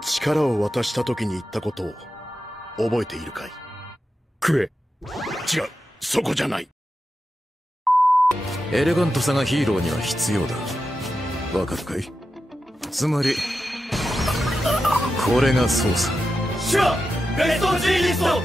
力を渡した時に言ったことを覚えているかい？食え違う。そこじゃない。エレガントさがヒーローには必要だ。わかるかい？つまりこれが操作。シュワベスト G リスト。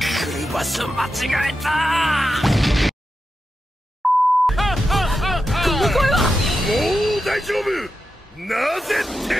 来る場所間違えた。この声は？もう大丈夫。なぜって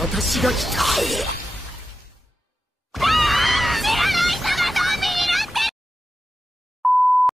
私が来た。